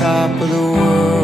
top of the world.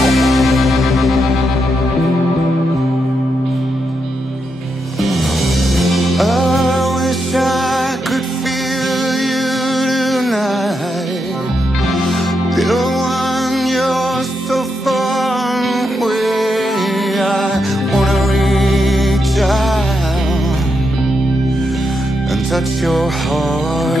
Touch your heart.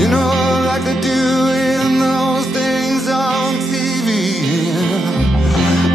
You know, like they do in those things on TV.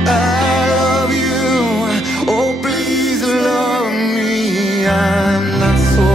I love you. Oh, please love me. I'm not so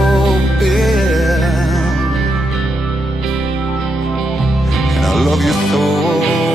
bad. And I love you so.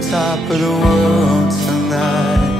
Top of the world tonight.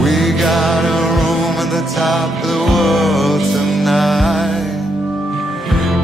We got a room at the top of the world tonight.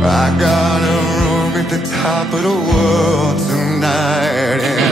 I got a room at the top of the world tonight. And